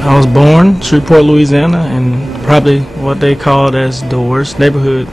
I was born Shreveport, Louisiana, in probably what they called as the worst neighborhood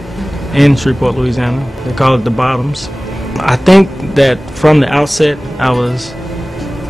in Shreveport, Louisiana. They call it the Bottoms. I think that from the outset, I was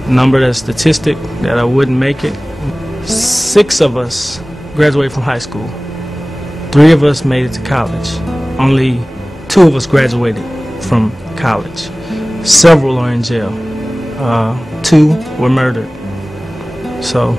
numbered as statistic that I wouldn't make it. Six of us graduated from high school. Three of us made it to college. Only two of us graduated from college. Several are in jail. Uh, two were murdered. So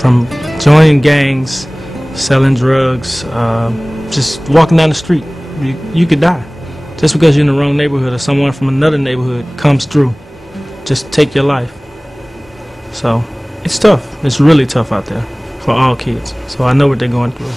from joining gangs, selling drugs, uh, just walking down the street. You, you could die. Just because you're in the wrong neighborhood or someone from another neighborhood comes through, just take your life. So it's tough. It's really tough out there for all kids. So I know what they're going through.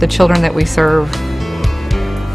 The children that we serve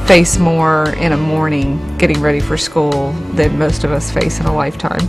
face more in a morning getting ready for school than most of us face in a lifetime.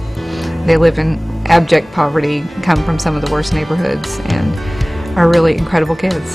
They live in abject poverty, come from some of the worst neighborhoods, and are really incredible kids.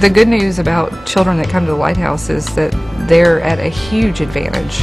The good news about children that come to the Lighthouse is that they're at a huge advantage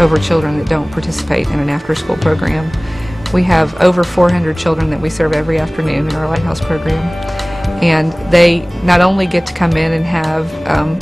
over children that don't participate in an after school program. We have over 400 children that we serve every afternoon in our Lighthouse program, and they not only get to come in and have um,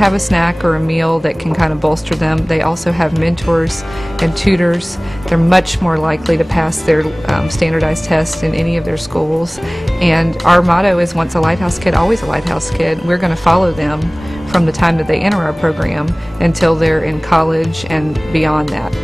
have a snack or a meal that can kind of bolster them. They also have mentors and tutors. They're much more likely to pass their um, standardized tests in any of their schools. And our motto is once a Lighthouse kid, always a Lighthouse kid. We're going to follow them from the time that they enter our program until they're in college and beyond that.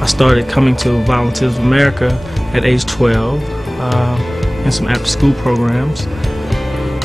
I started coming to Volunteers of America at age 12 uh, in some after school programs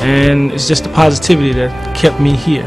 and it's just the positivity that kept me here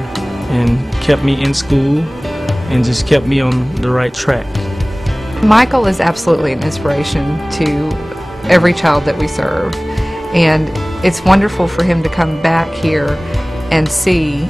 and kept me in school and just kept me on the right track. Michael is absolutely an inspiration to every child that we serve and it's wonderful for him to come back here and see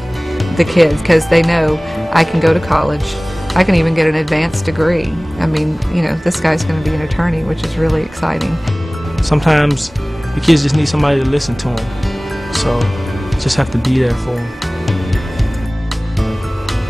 the kids because they know I can go to college I can even get an advanced degree. I mean, you know, this guy's going to be an attorney, which is really exciting. Sometimes the kids just need somebody to listen to them. So just have to be there for them.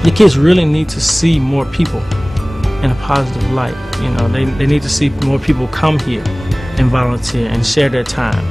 Your kids really need to see more people in a positive light. You know, they, they need to see more people come here and volunteer and share their time.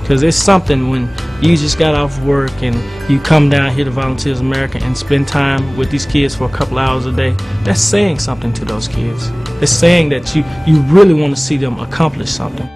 Because it's something when you just got off work and you come down here to Volunteers America and spend time with these kids for a couple hours a day, that's saying something to those kids. It's saying that you, you really want to see them accomplish something.